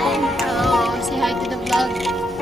time. So, say hi to the vlog.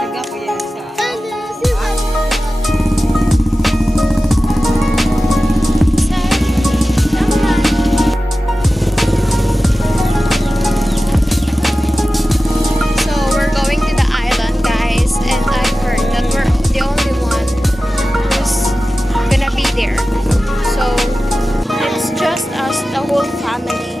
family.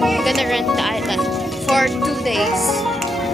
We're gonna rent the island for two days.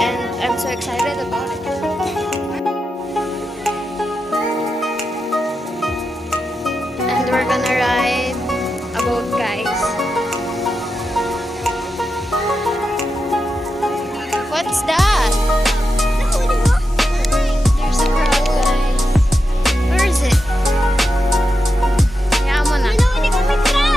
And I'm so excited about it.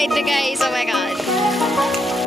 ride the guys. Oh my god.